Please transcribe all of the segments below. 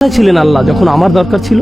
কোথায় ছিলেন আল্লাহ যখন আমার দরকার ছিল?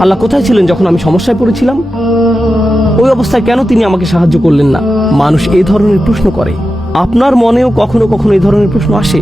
আল্লাহ কোথায় ছিলেন যখন আমি সমস্যায় পড়েছিলাম? ওই অবস্থায় কেন তিনি আমাকে সাহায্য করলেন না? মানুষ এই ধরনের প্রশ্ন করে। আপনার মনেও কখনো কখনো এই ধরনের প্রশ্ন আসে।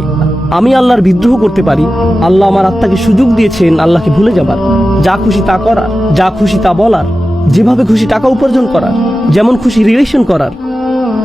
আমি আল্লাহর বিদ্রোহ করতে পারি। আল্লাহ আমার আত্মাকে সুযোগ দিয়েছেন আল্লাহকে ভুলে যাবার। যা খুশি তা করার, যা খুশি তা বলার, যেভাবে খুশি টাকা উপার্জন করার, যেমন খুশি রিলেশন করার,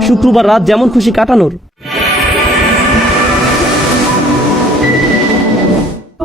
শুক্রবার রাত যেমন খুশি কাটানোর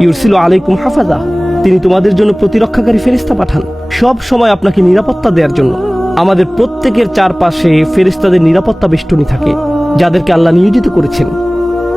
ইউরসিল আলাইকুম হাফাজা। তিনি তোমাদের জন্য প্রতিরক্ষাকারী ফেরিস্তা পাঠান। সব সময় আপনাকে নিরাপত্তা দেওয়ার জন্য। আমাদের প্রত্যেকের চারপাশে ফেরিস্তাদের নিরাপত্তা বেষ্টনী থাকে, যাদেরকে আল্লাহ নিয়োজিত করেছেন।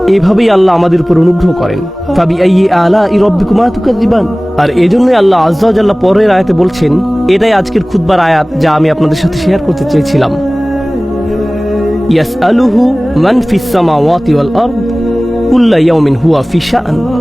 এভাবেই আল্লাহ আমাদের উপর অনুগ্রহ করেন। আলা ই আর এজন্যই আল্লাহ আজ্জাল্লাহ পরের আয়াতে বলছেন, এটাই আজকের খুতবার আয়াত যা আমি আপনাদের সাথে শেয়ার করতে চেয়েছিলাম। ইয়াসআলুহু মান ফিস সামাওয়াতি ওয়াল আরদ হুয়া ফি শাআন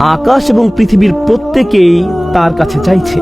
আকাশ এবং পৃথিবীর প্রত্যেকেই তার কাছে চাইছে।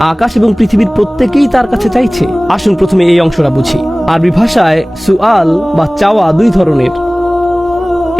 আকাশ এবং পৃথিবীর প্রত্যেকেই তার কাছে চাইছে। আসুন প্রথমে এই অংশটা বুঝি। আরবি ভাষায় সুআল বা চাওয়া দুই ধরনের।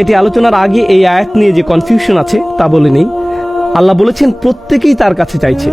এটি আলোচনার আগে এই আয়াত নিয়ে যে কনফিউশন আছে তা বলে নেই। আল্লাহ বলেছেন, প্রত্যেকেই তার কাছে চাইছে।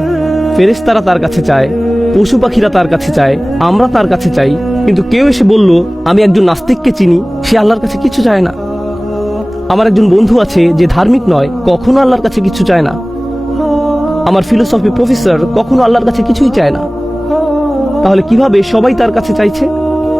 ফেরেশতারা তার কাছে চায়, পশু পাখিরা তার কাছে চায়, আমরা তার কাছে চাই। কিন্তু কেউ এসে বলল, আমি একজন নাস্তিককে চিনি, সে আল্লাহর কাছে কিছু চায় না। আমার একজন বন্ধু আছে যে ধার্মিক নয়, কখনো আল্লাহর কাছে কিছু চায় না। আমার ফিলোসফি প্রফেসর কখনো আল্লাহর কাছে কিছুই চায় না। তাহলে কীভাবে সবাই তার কাছে চাইছে?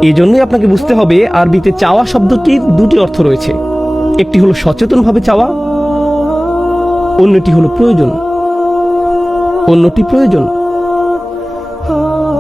এই জন্যই আপনাকে বুঝতে হবে, আরবিতে চাওয়া শব্দটির দুটি অর্থ রয়েছে। একটি হলো সচেতনভাবে চাওয়া, অন্যটি হলো প্রয়োজন। অন্যটি প্রয়োজন।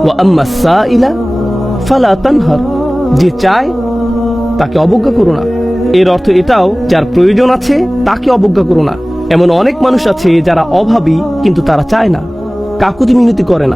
ওয়া আম্মা সাইলা ফালা তানহার, যে চায় তাকে অবজ্ঞা করো না। এর অর্থ এটাও, যার প্রয়োজন আছে, তাকে অবজ্ঞা করো না। এমন অনেক মানুষ আছে যারা অভাবী, কিন্তু তারা চায় না। কাকুতি মিনতি করে না।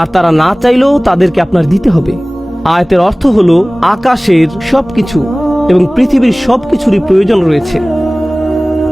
আর তারা না চাইলেও তাদেরকে আপনার দিতে হবে। আয়তের অর্থ হলো, আকাশের সবকিছু এবং পৃথিবীর সবকিছুরই প্রয়োজন রয়েছে।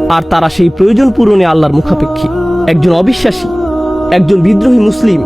আর তারা সেই প্রয়োজন পূরণে আল্লাহর মুখাপেক্ষী। একজন অবিশ্বাসী, একজন বিদ্রোহী মুসলিম,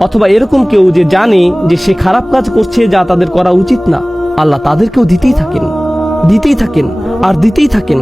অথবা এরকম কেউ যে জানে যে সে খারাপ কাজ করছে যা তাদের করা উচিত না। আল্লাহ তাদেরকেও দিতেই থাকেন। দিতেই থাকেন, আর দিতেই থাকেন।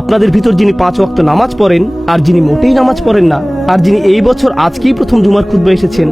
আপনাদের ভিতর যিনি পাঁচ ওয়াক্ত নামাজ পড়েন, আর যিনি মোটেই নামাজ পড়েন না, আর যিনি এই বছর আজকেই প্রথম জুমার খুদ্া এসেছেন,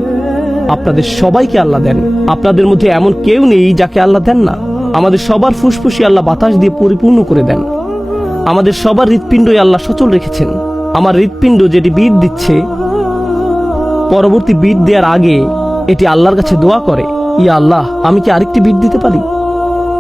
আপনাদের সবাইকে আল্লাহ দেন। আপনাদের মধ্যে এমন কেউ নেই যাকে আল্লাহ দেন না। আমাদের সবার ফুসফুসি আল্লাহ বাতাস দিয়ে পরিপূর্ণ করে দেন। আমাদের সবার হৃৎপিণ্ডই আল্লাহ সচল রেখেছেন। আমার হৃৎপিণ্ড যেটি বিদ দিচ্ছে, পরবর্তী বিট দেওয়ার আগে এটি আল্লাহর কাছে দোয়া করে, ইয়া আল্লাহ, আমি কি আরেকটি বিট দিতে পারি?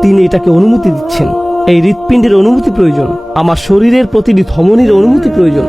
তিনি এটাকে অনুমতি দিচ্ছেন। এই হৃৎপিণ্ডের অনুমতি প্রয়োজন। আমার শরীরের প্রতিটি ধমনির অনুমতি প্রয়োজন।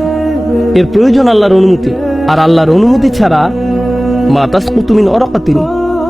এর প্রয়োজন আল্লাহর অনুমতি। আর আল্লাহর অনুমতি ছাড়া মাতাস কুতুমিন অরকাতিন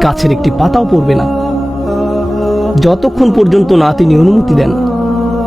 গাছের একটি পাতাও পড়বে না। যতক্ষণ পর্যন্ত না তিনি অনুমতি দেন,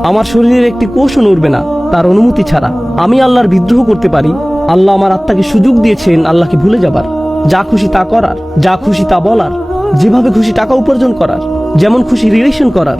আমার শরীরের একটি কোষও নড়বে না। তার অনুমতি ছাড়া আমি আল্লাহর বিদ্রোহ করতে পারি। আল্লাহ আমার আত্মাকে সুযোগ দিয়েছেন আল্লাহকে ভুলে যাবার। যা খুশি তা করার, যা খুশি তা বলার, যেভাবে খুশি টাকা উপার্জন করার। যেমন খুশি রিলেশন করার,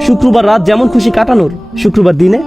শুক্রবার রাত যেমন খুশি কাটানোর, শুক্রবার দিনে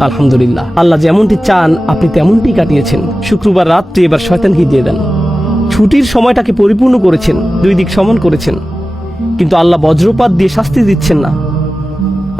আলহামদুলিল্লাহ। আল্লাহ যেমনটি চান, আপনি তেমনটি কাটিয়েছেন। শুক্রবার রাত্রি এবার শয়তানকে দিয়ে দেন। ছুটির সময়টাকে পরিপূর্ণ করেছেন, দুই দিক সমান করেছেন। কিন্তু আল্লাহ বজ্রপাত দিয়ে শাস্তি দিচ্ছেন না।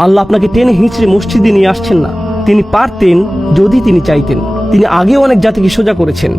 আল্লাহ আপনাকে টেনে হিঁচড়ে মসজিদে নিয়ে আসছেন না। তিনি পারতেন যদি তিনি চাইতেন। তিনি আগে অনেক জাতিকে সোজা করেছেন।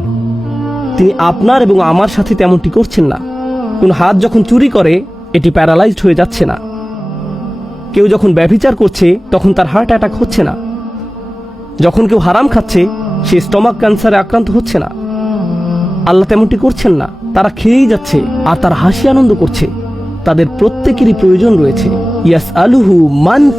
তিনি আপনার এবং আমার সাথে তেমনটি করছেন না। কোন হাত যখন চুরি করে এটি প্যারালাইজড হয়ে যাচ্ছে না। কেউ যখন ব্যভিচার করছে, তখন তার হার্ট অ্যাটাক হচ্ছে না। যখন কেউ হারাম খাচ্ছে, সে স্টমাক ক্যান্সারে আক্রান্ত হচ্ছে না। আল্লাহ তেমনটি করছেন না। তারা খেয়েই যাচ্ছে, আর তার হাসি আনন্দ করছে। তাদের প্রত্যেকেরই প্রয়োজন রয়েছে। ইয়াস আলুহু মান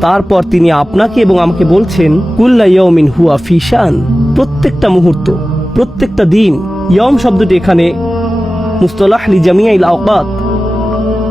তারপর তিনি আপনাকে এবং আমাকে বলছেন, কুল্লা হুয়া ফিশান প্রত্যেকটা মুহূর্ত, প্রত্যেকটা দিন ইয়ম শব্দটি এখানে মুস্তলাহ লি জামিয়াইল আওকাত।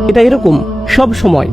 এটা এরকম সব সময়,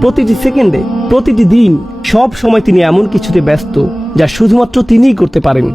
প্রতিটি সেকেন্ডে, প্রতিটি দিন, সব সময় তিনি এমন কিছুতে ব্যস্ত, যা শুধুমাত্র তিনিই করতে পারেন।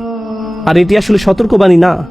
আর এটি আসলে সতর্কবাণী না,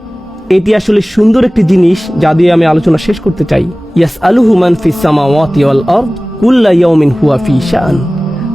এটি আসলে সুন্দর একটি জিনিস যা দিয়ে আমি আলোচনা শেষ করতে চাই। ইয়াস আলুহু মান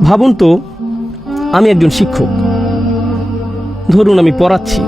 ভাবুন তো, আমি একজন শিক্ষক। ধরুন আমি পড়াচ্ছি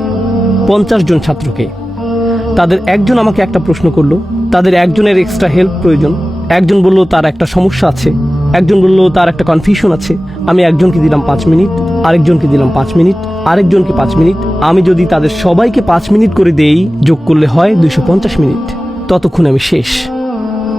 পঞ্চাশ জন ছাত্রকে। তাদের একজন আমাকে একটা প্রশ্ন করল, তাদের একজনের এক্সট্রা হেল্প প্রয়োজন। একজন বলল, তার একটা সমস্যা আছে। একজন বলল, তার একটা কনফিউশন আছে। আমি একজনকে দিলাম পাঁচ মিনিট, আরেকজনকে দিলাম পাঁচ মিনিট, আরেকজনকে পাঁচ মিনিট। আমি যদি তাদের সবাইকে পাঁচ মিনিট করে দেই, যোগ করলে হয় দুইশো পঞ্চাশ মিনিট। ততক্ষণ আমি শেষ।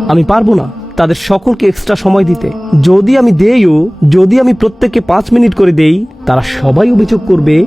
আমি পারব না তাদের সকলকে এক্সট্রা সময় দিতে। যদি আমি দেইও, যদি আমি প্রত্যেককে পাঁচ মিনিট করে দেই, তারা সবাই অভিযোগ করবে,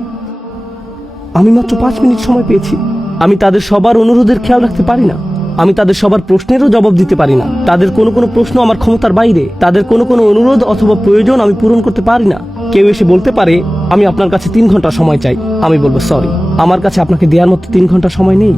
আমি মাত্র পাঁচ মিনিট সময় পেয়েছি। আমি তাদের সবার অনুরোধের খেয়াল রাখতে পারি না। আমি তাদের সবার প্রশ্নেরও জবাব দিতে পারি না। তাদের কোনো কোনো প্রশ্ন আমার ক্ষমতার বাইরে। তাদের কোনো কোনো অনুরোধ অথবা প্রয়োজন আমি পূরণ করতে পারি না। কেউ এসে বলতে পারে, আমি আপনার কাছে তিন ঘণ্টা সময় চাই। আমি বলব, সরি, আমার কাছে আপনাকে দেওয়ার মতো তিন ঘণ্টা সময় নেই।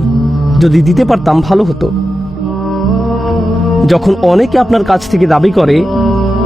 যদি দিতে পারতাম, ভালো হতো। যখন অনেকে আপনার কাছ থেকে দাবি করে,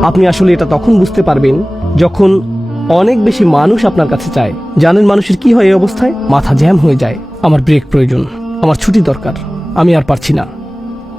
আপনি আসলে এটা তখন বুঝতে পারবেন যখন অনেক বেশি মানুষ আপনার কাছে চায়। জানেন মানুষের কি হয় এই অবস্থায়? মাথা জ্যাম হয়ে যায়। আমার ব্রেক প্রয়োজন, আমার ছুটি দরকার, আমি আর পারছি না।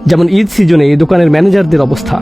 যেমন ঈদ সিজনে এই দোকানের ম্যানেজারদের অবস্থা।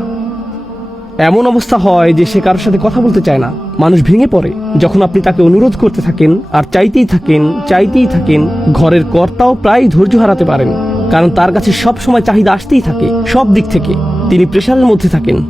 এমন অবস্থা হয় যে সে কারোর সাথে কথা বলতে চায় না। মানুষ ভেঙে পড়ে। যখন আপনি তাকে অনুরোধ করতে থাকেন, আর চাইতেই থাকেন চাইতেই থাকেন, ঘরের কর্তাও প্রায় ধৈর্য হারাতে পারেন। কারণ তার কাছে সব সময় চাহিদা আসতেই থাকে, সব দিক থেকে। তিনি প্রেশারের মধ্যে থাকেন।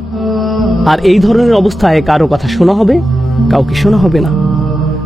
আর এই ধরনের অবস্থায় কারও কথা শোনা হবে, কাউকে শোনা হবে না।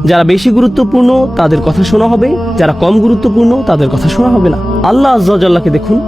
যারা বেশি গুরুত্বপূর্ণ, তাদের কথা শোনা হবে। যারা কম গুরুত্বপূর্ণ, তাদের কথা শোনা হবে না। আল্লাহ আজ্লাকে দেখুন,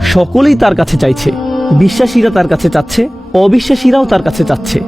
সকলেই তার কাছে চাইছে। বিশ্বাসীরা তার কাছে চাচ্ছে, অবিশ্বাসীরাও তার কাছে চাচ্ছে।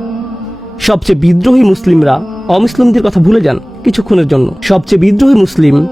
সবচেয়ে বিদ্রোহী মুসলিমরা অমুসলিমদের কথা ভুলে যান কিছুক্ষণের জন্য। সবচেয়ে বিদ্রোহী মুসলিম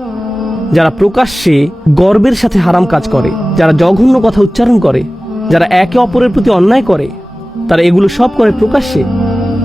যারা প্রকাশ্যে গর্বের সাথে হারাম কাজ করে, যারা জঘন্য কথা উচ্চারণ করে, যারা একে অপরের প্রতি অন্যায় করে, তারা এগুলো সব করে প্রকাশ্যে।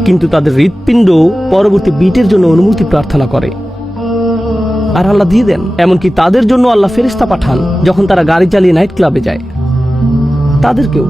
কিন্তু তাদের হৃৎপিণ্ড পরবর্তী বিটের জন্য অনুমতি প্রার্থনা করে। আর আল্লাহ দিয়ে দেন, এমনকি তাদের জন্য আল্লাহ ফেরিস্তা পাঠান যখন তারা গাড়ি চালিয়ে নাইট ক্লাবে যায়। তাদেরকেও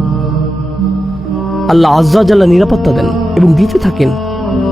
আল্লাহ আজ্জাল্লাহ নিরাপত্তা দেন এবং দিতে থাকেন।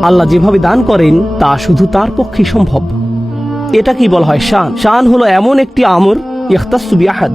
আল্লাহ যেভাবে দান করেন, তা শুধু তার পক্ষেই সম্ভব। এটাকেই বলা হয় শান? শান হলো এমন একটি আমর ইখতাসুবি আহাদ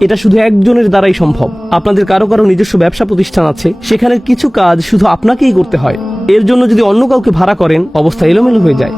এটা শুধু একজনের দ্বারাই সম্ভব। আপনাদের কারও কারও নিজস্ব ব্যবসা প্রতিষ্ঠান আছে সেখানে কিছু কাজ শুধু আপনাকেই করতে হয়। এর জন্য যদি অন্য কাউকে ভাড়া করেন, অবস্থা এলোমেলো হয়ে যায়।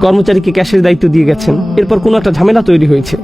কর্মচারীকে ক্যাশের দায়িত্ব দিয়ে গেছেন। এরপর কোনো একটা ঝামেলা তৈরি হয়েছে।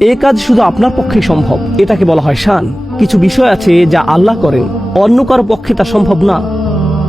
এ কাজ শুধু আপনার পক্ষেই সম্ভব। এটাকে বলা হয় শান। কিছু বিষয় আছে যা আল্লাহ করেন। অন্য কারও পক্ষে তা সম্ভব না।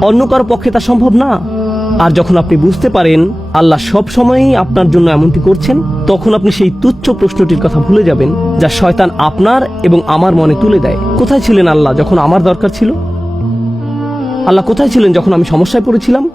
অন্য কারও পক্ষে তা সম্ভব না। আর যখন আপনি বুঝতে পারেন আল্লাহ সব সময়ই আপনার জন্য এমনটি করছেন, তখন আপনি সেই তুচ্ছ প্রশ্নটির কথা ভুলে যাবেন, যা শয়তান আপনার এবং আমার মনে তুলে দেয়। কোথায় ছিলেন আল্লাহ যখন আমার দরকার ছিল? আল্লাহ কোথায় ছিলেন যখন আমি সমস্যায় পড়েছিলাম?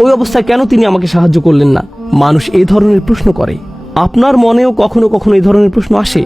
ওই অবস্থায় কেন তিনি আমাকে সাহায্য করলেন না? মানুষ এই ধরনের প্রশ্ন করে। আপনার মনেও কখনো কখনো এই ধরনের প্রশ্ন আসে।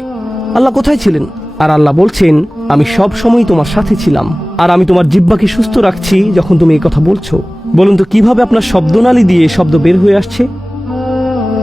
আল্লাহ কোথায় ছিলেন? আর আল্লাহ বলছেন, আমি সব সময় তোমার সাথে ছিলাম। আর আমি তোমার জিব্বাকে সুস্থ রাখছি যখন তুমি এই কথা বলছো। বলুন তো, কীভাবে আপনার শব্দনালী দিয়ে শব্দ বের হয়ে আসছে?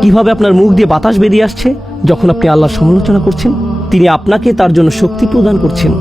কীভাবে আপনার মুখ দিয়ে বাতাস বেরিয়ে আসছে? যখন আপনি আল্লাহর সমালোচনা করছেন, তিনি আপনাকে তার জন্য শক্তি প্রদান করছেন।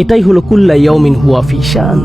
এটাই হলো কুল্লা ইয়ামিন হুয়া ফিশান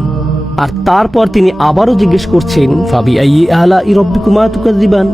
আর তারপর তিনি আবারও জিজ্ঞেস করছেন, ফাবি আই আলা ইরব্বিকুমা দিবান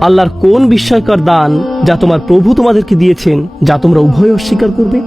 আল্লাহর কোন বিস্ময়কর দান যা তোমার প্রভু তোমাদেরকে দিয়েছেন, যা তোমরা উভয় অস্বীকার করবে?